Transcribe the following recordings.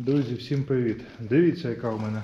Друзі, всім привіт! Дивіться, яка в мене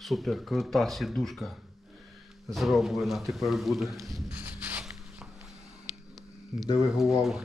супер крута сідушка зроблена. Тепер буде. Делегував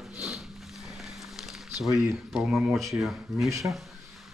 свої повномочія Міша.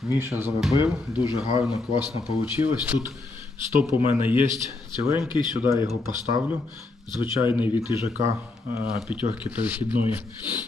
Міша зробив, дуже гарно, класно вийшло. Тут стоп у мене є ціленький, сюди я його поставлю. Звичайний від їжака е, п'ятерки перехідної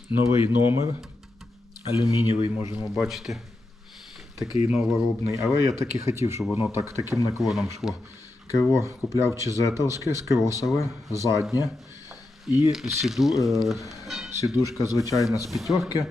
новий номер. Алюмінієвий можемо бачити. Такий новоробний. Але я так і хотів, щоб воно так, таким наклоном йшло. Крило купляв чизетовське, скросове, заднє. І сіду, е, сідушка звичайна з п'ятерки.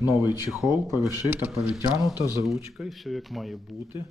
Новий чехол, перешита, перетягнута з ручкою, все як має бути.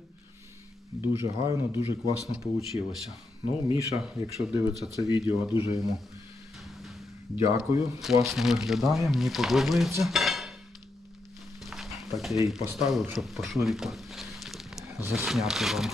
Дуже гарно, дуже класно вийшло. Ну, Міша, якщо дивиться це відео, дуже йому дякую. Класно виглядає, мені подобається. Так я її поставив, щоб по шурику засняти вам.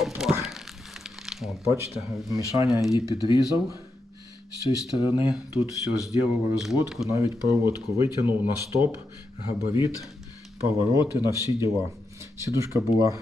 Опа. От, бачите, мішання її підрізав з цієї сторони. Тут все зробив розводку, навіть проводку витягнув на стоп, габарит, повороти на всі діла. Сідушка була,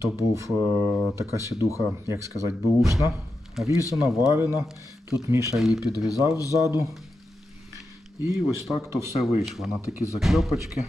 то був е, така сідуха, як сказати, бушна, різана, варена. Тут Міша її підрізав ззаду. І ось так то все вийшло на такі закльопочки.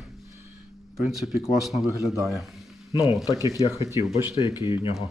В принципі, класно виглядає. Ну, так як я хотів, бачите, який у нього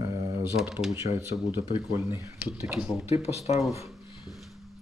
е, зад виходить, буде прикольний. Тут такі болти поставив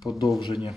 подовжені.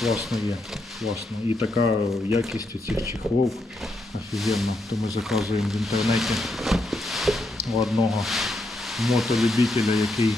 Класно є. Класно. І така якість цих чехлов офігенна. То ми заказуємо в інтернеті у одного мотолюбителя, який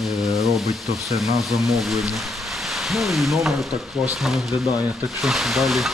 е, робить то все на замовлення. Ну і номер так класно виглядає, так що далі,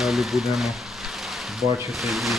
далі будемо бачити і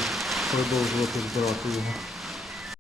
продовжувати збирати його.